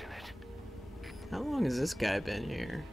in it. How long has this guy been here?